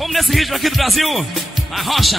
Vamos nesse ritmo aqui do Brasil. A rocha.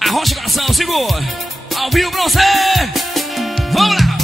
A rocha coração, segura. Ao vivo pra você. Vamos lá.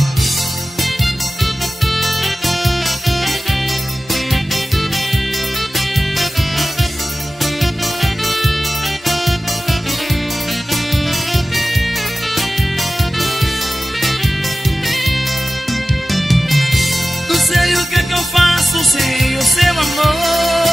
Não sei o que é que eu faço sem o seu amor.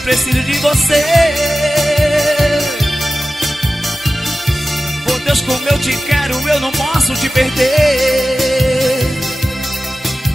Preciso de você. Por Deus, como eu te quero, eu não posso te perder.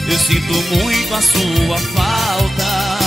Eu sinto muito a sua falta,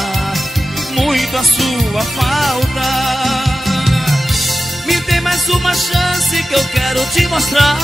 muito a sua falta. Me dê mais uma chance que eu quero te mostrar.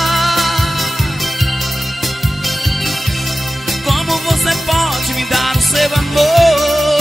Como você pode me dar o seu amor?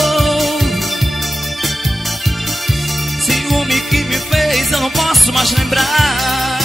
Ciúme que me fez, eu não posso mais lembrar.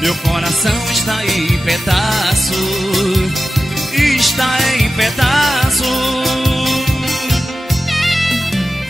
Meu coração está em pedaços, está em pedaços.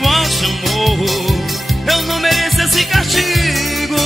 Volte, amor, eu não mereço esse castigo.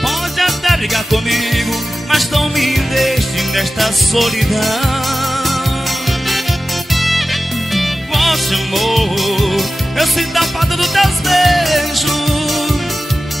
Pode até brigar comigo, mas não me deixe nesta solidão. Volte, amor, eu sinto a falta dos teus beijos.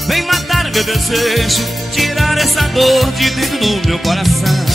Vem matar meu desejo, tirar essa dor de dentro do meu coração.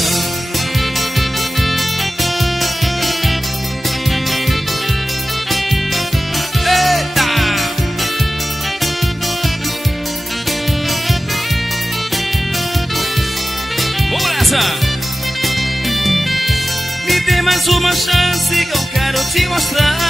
Me dê mais uma chance que eu quero te mostrar.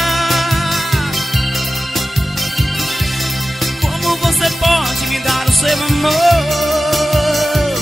Amor?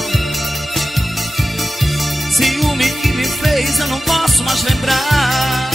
Ciúme que me fez, eu não posso mais lembrar.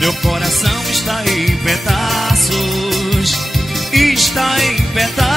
Meu coração está em pedaços, está em pedaços.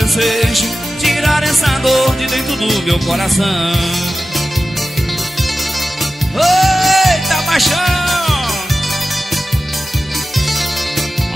Desejo, tirar essa dor de dentro do meu coração. Eita, paixão!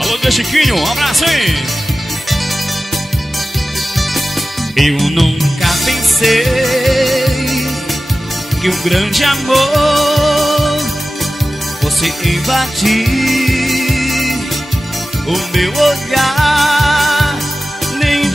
Alô, meu Chiquinho, um abraço, hein? Eu nunca pensei que um grande amor fosse invadir o meu olhar.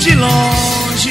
De longe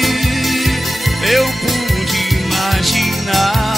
eu pude imaginar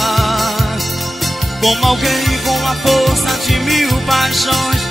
como alguém com a força de mil paixões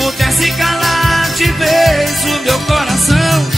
pudesse calar de vez o meu coração.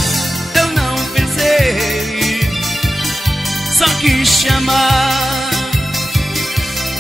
Eu não pensei, só quis te amar.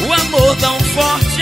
O amor tão forte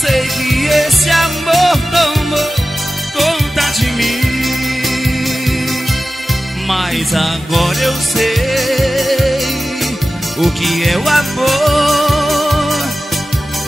sei que esse amor tomou conta de mim. Mas agora eu sei o que é o amor.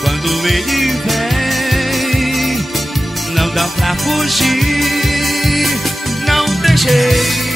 Quando ele vem, não dá pra fugir. Não tem jeito,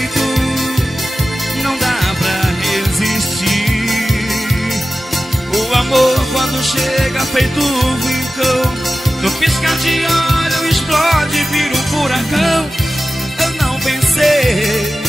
quando chega feito um vulcão, no piscar de olho explode, vira um furacão. Eu não pensei,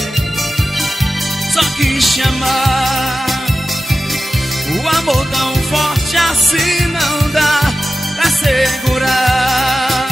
só quis te amar. O amor tão forte assim não dá pra segurar.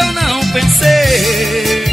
Eu não pensei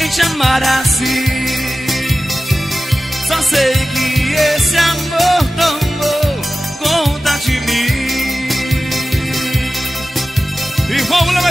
em te amar assim. Só sei que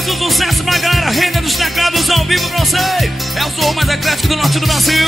mais um sucesso pra galera. Renda dos teclados ao vivo pra você. É o som mais eclético do norte do Brasil.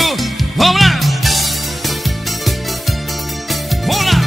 Vamos lá! Vamos lá!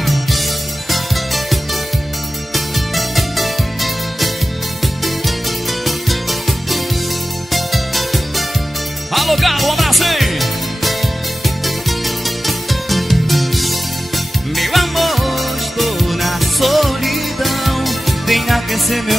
Alô, Galo, um abraço aí. Meu amor, estou na solidão. Tem aquecer meu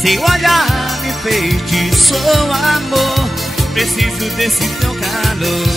seu olhar me feitiçou, amor. Preciso desse teu calor.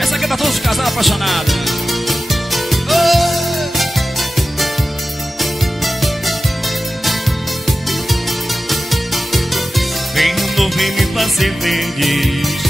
Essa aqui é pra todos os casais apaixonados. Vem amor, vem me fazer feliz.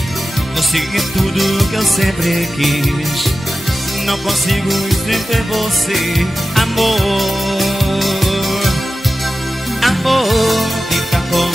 É tudo que eu sempre quis. Não consigo entender você. Amor,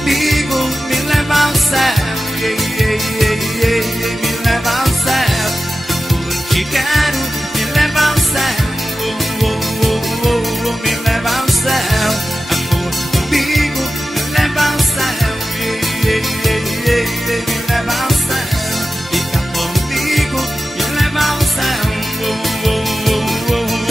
comigo, me leva ao céu.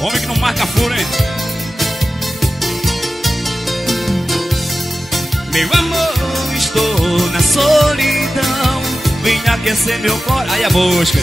Homem que não marca furo, hein? Meu amor, estou na solidão. Vem aquecer meu coração. Aí a busca.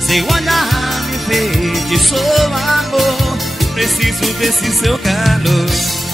Seu olhar me feitiçou, amor. Preciso desse seu calor.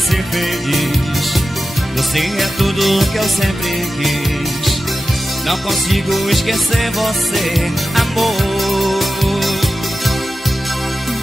Fazer feliz. Você é tudo que eu sempre quis. Não consigo esquecer você, amor.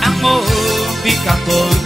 Amor, fica comigo,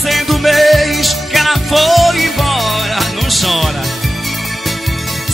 fazendo mês que ela foi embora, não chora.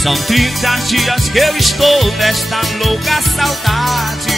São 30 dias que eu estou nesta louca saudade.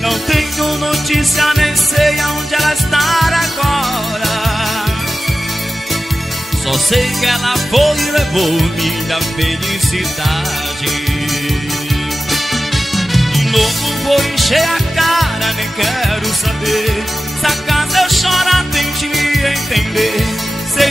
Não tenho notícia, nem sei aonde ela está agora. Só sei que ela foi e levou minha felicidade. De novo vou encher a cara, nem quero saber. Entender.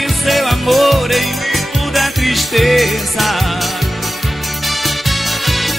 O seu amor em mim é tristeza.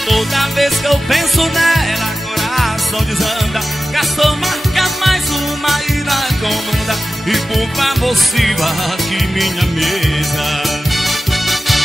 Toda vez que eu penso nela, coração desanda. Gastou marca mais uma e na comanda. E por favor, sirva aqui minha mesa.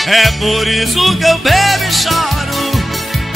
É por isso que eu bebo e choro.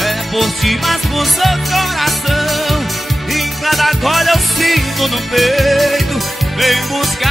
É por ti, mas por seu coração. Em cada gole eu sinto no peito. Vem buscar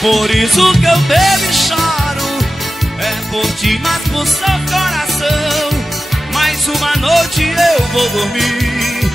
por isso que eu bebo e choro. É por ti, mas por seu coração. Mais uma noite eu vou dormir.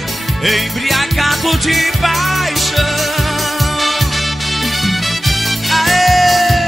Embriagado de paixão. Aê!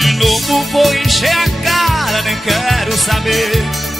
De novo vou encher a quero saber.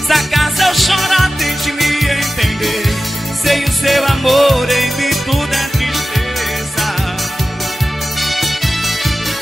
Se acaso eu chorar, tente me entender. Sem o seu amor em mim tudo é tristeza.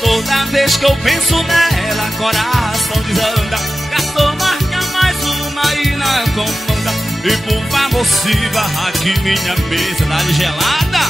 Toda vez que eu penso nela, coração desanda. Gastou marca mais uma e na comanda. E por favor, sirva aqui minha mesa, dá gelada.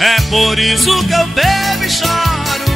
É por isso que eu bebo e choro.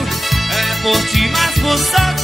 É por ti, mas por seu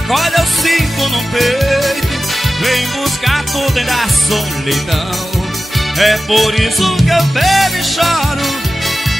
gole eu sinto no peito. Vem buscar tem da solidão. É por isso que eu bebo e choro.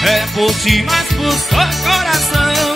É por ti, mas por seu coração.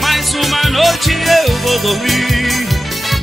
Mais uma noite eu vou dormir,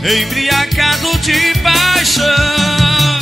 embriagado de paixão.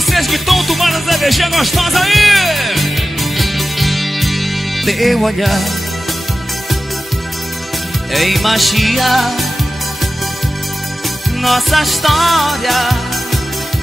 Vocês que estão tomando a cervejinha gostosa aí! Teu olhar em magia Nossa história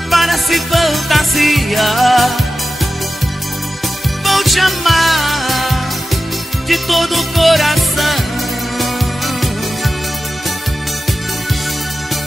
parece fantasia Vou te amar de todo o coração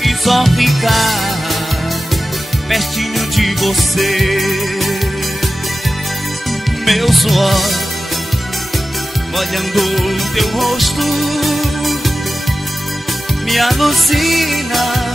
E só ficar pertinho de você. Meu suor molhando teu rosto me alucina.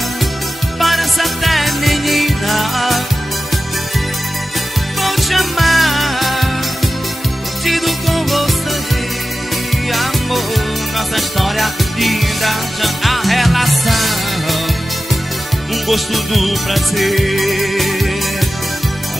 Do prazer.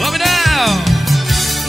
Alô!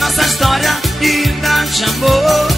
Nossa história linda de amor.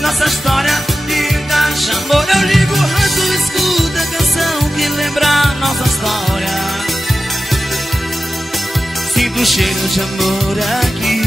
Nossa história linda de amor. Eu ligo o rádio, escuta a canção que lembra nossa história. Sinto o cheiro de amor aqui.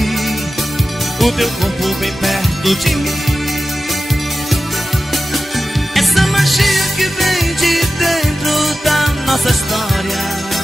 O teu corpo bem perto de mim. Essa magia que vem de dentro da nossa história.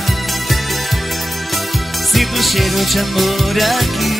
Sinto o cheiro de amor aqui,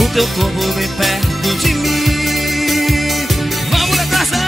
o teu corpo bem perto de mim. Vamos na atração!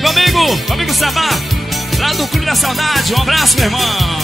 Meu amigo, meu amigo Sabá, lá do Clube da Saudade, um abraço, meu irmão.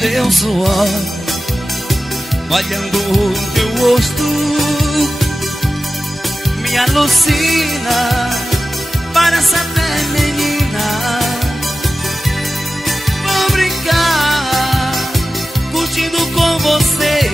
Teu suor olhando o teu rosto me alucina parece até menina vou brincar curtindo com você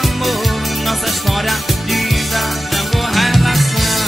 amor nossa história linda amor relação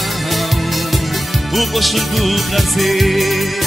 o gosto do prazer.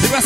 Siga,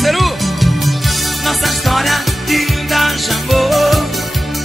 nossa história linda amor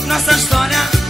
nossa história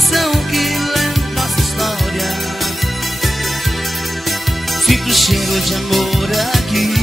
canção que lembra nossa história. Sinto o cheiro de amor aqui.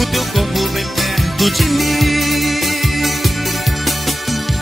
O teu corpo bem perto de mim.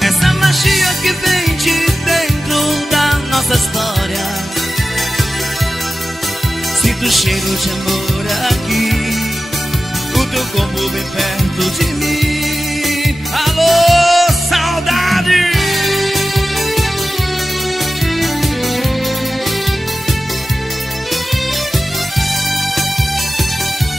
Essa magia que vem de dentro da nossa história. Sinto o cheiro de amor aqui. O teu corpo bem perto de mim.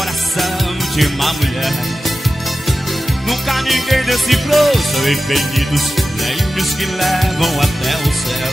Coração de uma mulher. Nunca ninguém decifrou, são infinitos flames que levam até o céu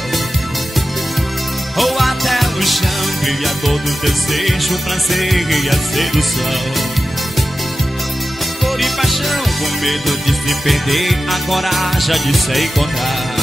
ou até o chão, criador do desejo, prazer e a sedução. Por e paixão, com medo de se perder, a coragem de se encontrar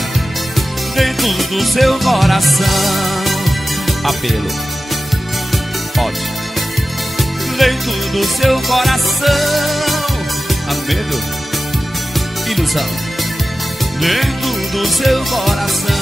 dentro do seu coração. Apelo, do seu coração. Apelo, ilusão, dentro do seu coração.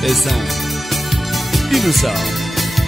Tesão ilusão.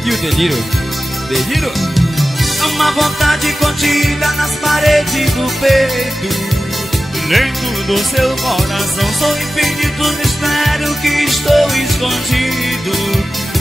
E o delírio? Delírio? Uma vontade contida nas paredes do peito. Dentro do seu coração sou infinito mistério que estou escondido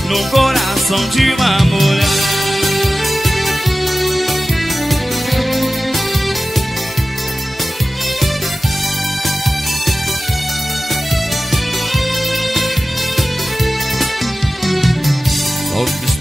no coração de uma mulher.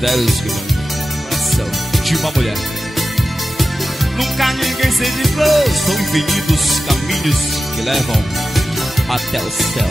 Mistérios que coração de uma mulher. Nunca ninguém se livrou. São infinitos caminhos que levam até o céu.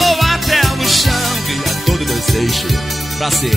Ou até o chão, que é todo desejo pra ser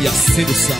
e a sedução.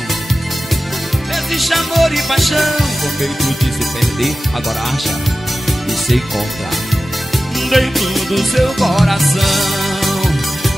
Existe amor e paixão, com peito de se perder, agora acha e se encontrar. Dentro do seu coração,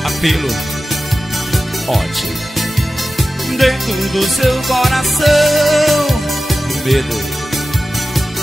apelo, ódio. Dentro do seu coração, medo,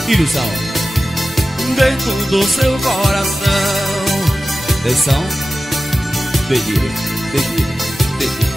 ilusão. Dentro do seu coração, tensão, delírio, delírio, delírio.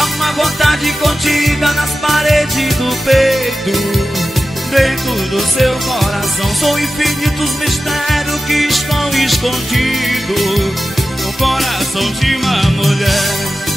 Há uma vontade contida nas paredes do peito. Dentro do seu coração são infinitos mistérios que estão escondidos no coração de uma mulher.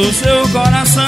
Do seu coração.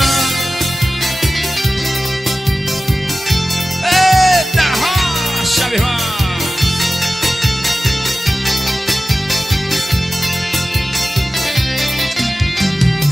Eita rocha, meu irmão.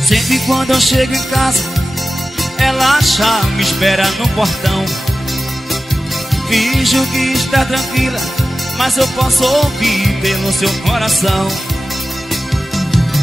Sempre quando eu chego em casa Ela já me espera no portão. Finjo que está tranquila Mas eu posso ouvir pelo seu coração.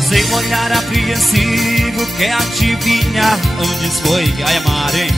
Sem olhar apreensivo Quer adivinhar onde foi Ai, amar, hein?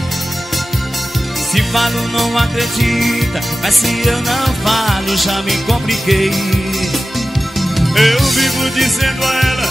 Se falo não acredita Mas se eu não falo já me compliquei. Eu vivo dizendo a ela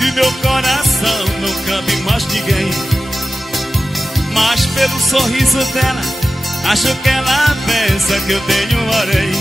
Que meu coração não cabe mais ninguém Mas pelo sorriso dela Acho que ela pensa que eu tenho orei.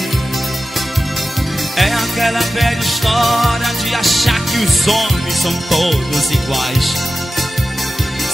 É aquela velha história de achar que os homens são todos iguais.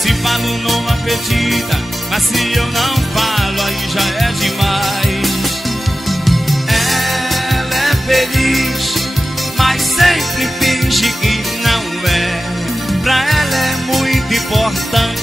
Se falo não acredita Mas se eu não falo aí já é demais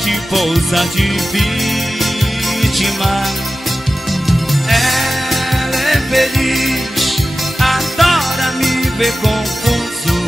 importante Pousa de vítima. Ela é feliz Adora me ver confuso.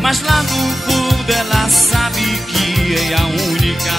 Mas lá no fundo ela sabe que é a única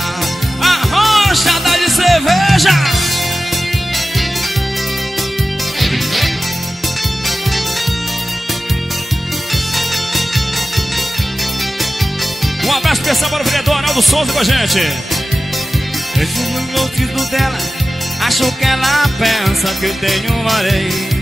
A rocha da de cerveja abraço especial para o vereador Arnaldo Souza com a gente. Vejo no ouvido dela. Acho que ela pensa que eu tenho lei.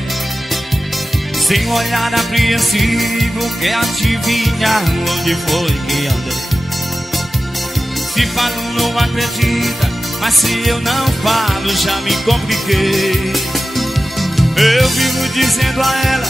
Sem olhar apreensivo Quer adivinhar onde foi que andei. Se falo não acredita Mas se eu não falo já me compliquei. Eu vivo dizendo a ela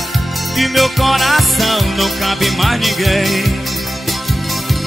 Que meu coração não cabe mais ninguém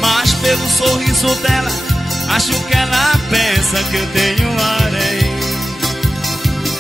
mas pelo sorriso dela Acho que ela pensa que eu tenho areia.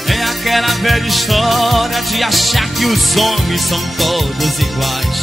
É aquela velha história de achar que os homens são todos iguais.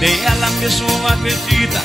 Nem ela mesmo acredita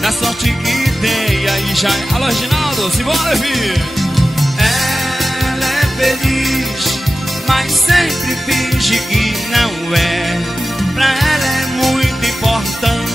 na sorte que tem Aí já é. Alô, Reginaldo, simbora, filho Ela é feliz, mas sempre finge que não é. Pra ela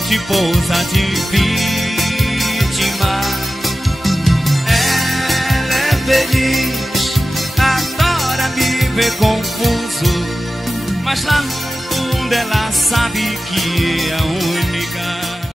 importante pousa de vítima. Ela é feliz, adora me ver confuso Mas lá no fundo ela sabe que é a única